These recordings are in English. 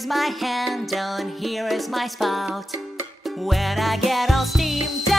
is my handle and here is my spout. When I get all steamed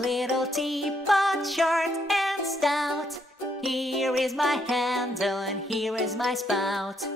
little teapot, short and stout. Here is my handle and here is my spout.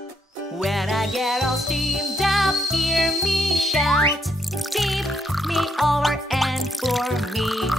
When I get all steamed up, hear me shout. Tip me over and pour me